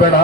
ಬೇಡ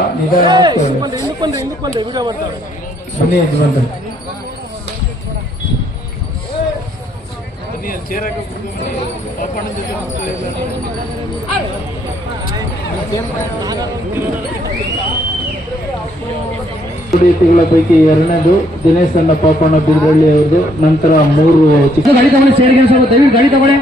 ಕುಡಿಯುತ್ತಿಗಳ ಪೈಕಿ ಎರಡನೇದು ದಿನೇಶ್ ಅನ್ನ ಪಾಪಣ್ಣ ಬಿಡುಗಳ್ಳಿ ಅವ್ರದ್ದು ನಂತರ ಮೂರು ಚಿಕ್ಕ ಗಾಡಿ ತಗೊಳ್ಳಿ ಸೈಡ್ ಕೆಲಸ ದಯವಿಟ್ಟು ಗಾಡಿ ತಗೊಳ್ಳಿ.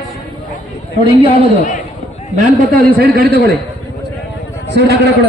ನೋಡಿ ಹಿಂಗೆ ಆಗೋದು. ಮ್ಯಾನ್ ಬರ್ತಾ ಅದ್ರ ಸೈಡ್ ಗಾಡಿ ತಗೊಳ್ಳಿ. ಸೈಡ್ ಆ ಕಡೆ ಕೊಡ.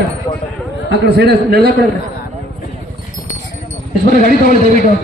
ಆ ಕಡೆ ಸೈಡ್ ನಡೆದ ಕಡೆ. ಎಷ್ಟು ಗಾಡಿ ತಗೊಳ್ಳಿ, ದಯವಿಟ್ಟು.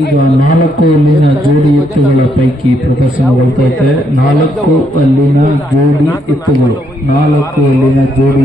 ಈಗ ನಾಲ್ಕು ಅಲ್ಲಿನ ಜೋಡಿ ಎತ್ತುಗಳ ಪೈಕಿ ಪ್ರದರ್ಶನಗೊಳ್ತೈತೆ ನಾಲ್ಕು ಅಲ್ಲಿನ ಜೋಡಿ ಎತ್ತುಗಳು. ನಾಲ್ಕು ಅಲ್ಲಿನ ಜೋಡಿ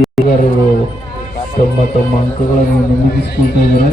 ತಮ್ಮ ತಮ್ಮ ಅಂಕಗಳನ್ನು ನಮೂದಿಸಿಕೊಳ್ತಾ ಇದ್ದಾರೆ.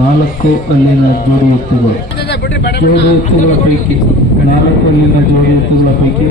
ನಾಲ್ಕು ಅಲ್ಲಿನ ಜೋಡಿ ಎತ್ತುಗಳು. ಜೋಡಿ ಎತ್ತುಗಳ ಪೈಕಿ ನಾಲ್ಕು ಅಲ್ಲಿನ ಜೋಡಿ ಎತ್ತುಗಳ ಪೈಕಿ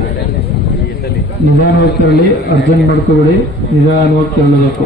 ನಿಧಾನವಾಗಿ ತೆರಳಿ ಅರ್ಜೆಂಟ್ ಮಾಡ್ಕೋಬೇಡಿ ನಿಧಾನವಾಗಿ ತೆರಳಬೇಕು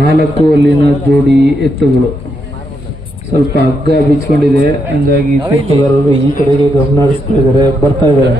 ನಾಲ್ಕು ಅಲ್ಲಿನ ಜೋಡಿ ಎತ್ತುಗಳು. ಸ್ವಲ್ಪ ಹಗ್ಗ ಬಿಚ್ಕೊಂಡಿದೆ ಹಂಗಾಗಿ ತೀರ್ಥಗಾರರು ಈ ಕಡೆಗೆ ಗಮನ ಹರಿಸ್ತಾ ಇದ್ದಾರೆ ಬರ್ತಾ ಇದ್ದಾರೆ.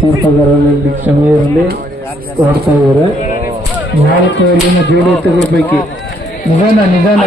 ತೀರ್ಥಗಾರರಲ್ಲಿ ಕ್ಷಮೆಯಲ್ಲಿ ಹೊಡ್ತಾ ಇದ್ದಾರೆ. ನಾಲ್ಕು ಅಲ್ಲಿನ ಜೋಡಿ ಎತ್ತುಗಳ ಪೈಕಿ. ನಿಧಾನ ನಿಧಾನ.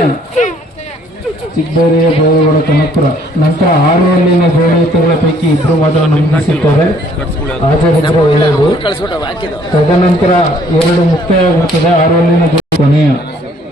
ಚಿಕ್ಕಬೇರಿಯ ಬೋಳಗೌಡ ತುಮಕೂರ ನಂತರ ಆರು ಅಲ್ಲಿನ ಜೋಡಿ ಎತ್ತುಗಳ ಪೈಕಿ ಇಬ್ಬರು ಮಾತ್ರ ನಮೂದಿಸಿದ್ದಾರೆ ಒಳ್ಳೆಯದು ತದನಂತರ ಎರಡು ಮುಕ್ತಾಯವಾಗುತ್ತದೆ. ಜೋಡಿ ಕೊನೆಯ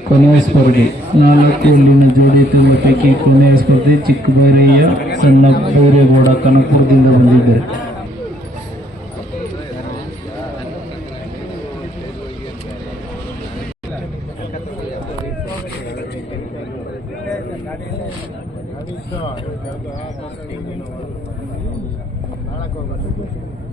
ಕೊನೆಯ ಸ್ಪರ್ಧೆ. ನಾಲ್ಕು ಇಲ್ಲಿನ ಜೋಡಿ ಎತ್ತುಗಳ ಪೈಕಿ ಕೊನೆಯ ಸ್ಪರ್ಧೆ ಚಿಕ್ಕಬೈರಯ್ಯ ಸಣ್ಣ ಬೈರೇಗೌಡ ಕನಕಪುರದಿಂದ ಬಂದಿದ್ದಾರೆ.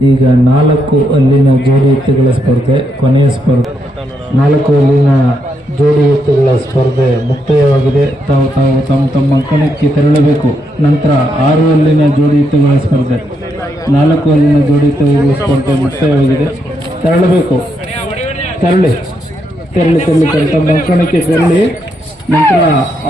ಈಗ ನಾಲ್ಕು ಅಲ್ಲಿನ ಜೋಡಿ ಎತ್ತುಗಳ ಸ್ಪರ್ಧೆ, ಕೊನೆಯ ಸ್ಪರ್ಧೆ. ನಾಲ್ಕು ಅಲ್ಲಿನ ಜೋಡಿ ಎತ್ತುಗಳ ಸ್ಪರ್ಧೆ ಮುಕ್ತಾಯವಾಗಿದೆ. ತಾವು ತಾವು ತಮ್ಮ ತಮ್ಮ ಕಣಕ್ಕೆ ತೆರಳಬೇಕು. ನಂತರ ಆರು ಅಲ್ಲಿನ ಜೋಡಿ ಎತ್ತುಗಳ ಸ್ಪರ್ಧೆ. ನಾಲ್ಕು ಅಲ್ಲಿನ ಜೋಡಿ ಎತ್ತುಗಳ ಸ್ಪರ್ಧೆ ಮುಕ್ತಾಯವಾಗಿದೆ. ತೆರಳಬೇಕು. ತೆರಳಿ. ತೆರಳಿ ತೆರಳಿ ತಮ್ಮ ಕಣಕ್ಕೆ ತೆರಳಿ. ನಂತರ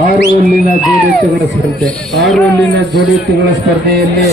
ಆರು ಅಲ್ಲಿನ ಜೋಡಿ ಎತ್ತುಗಳ ಸ್ಪರ್ಧೆ. ಆರು ಅಲ್ಲಿನ ಜೋಡಿ ಎತ್ತುಗಳ ಸ್ಪರ್ಧೆಯಲ್ಲಿ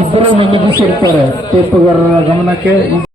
ಇಬ್ಬರು ನಮೂದಿಸಿರ್ತಾರೆ ತೀರ್ಪುಗಾರರ ಗಮನಕ್ಕೆ